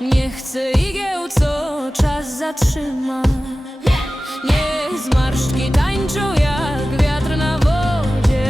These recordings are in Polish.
Nie chcę igieł, co czas zatrzyma. Niech zmarszczki tańczą jak wiatr na wodzie.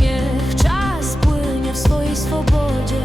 Niech czas płynie w swojej swobodzie.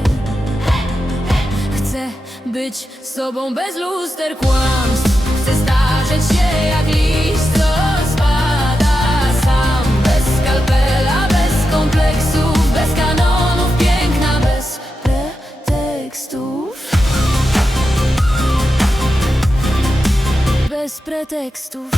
Chcę być sobą bez luster kłamstw. Chcę starzeć się jak listo. Pretekstów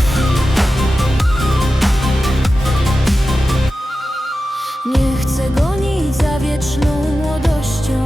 Nie chcę gonić za wieczną młodością.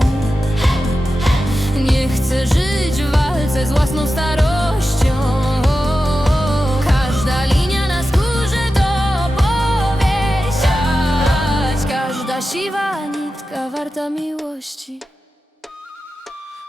Nie chcę żyć w walce z własną starością. Każda linia na skórze to opowieść Każda siwa nitka warta miłości.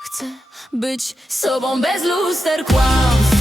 Chcę być sobą bez luster kłamstw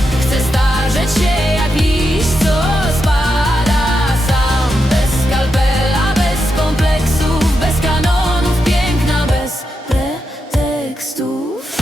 pretekstów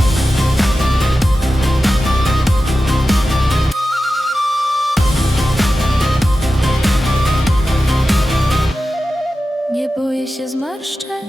Nie boję się zmarszczek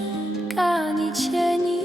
ani cieni.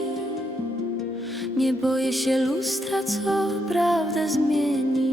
Nie boję się lustra, co prawdę zmieni.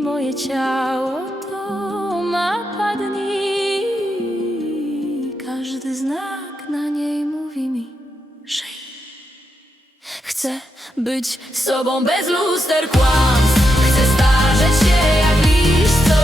Moje ciało to mapa dni Każdy znak na niej mówi mi Żyj Chcę być sobą bez luster kłamstw. Chcę starzeć się jak liść, co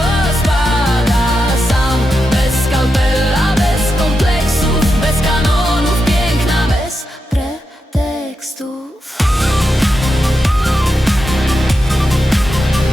spada sam. Bez skalpela, bez kompleksów, bez kanonów Piękna, bez pretekstów.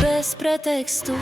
Bez pretekstów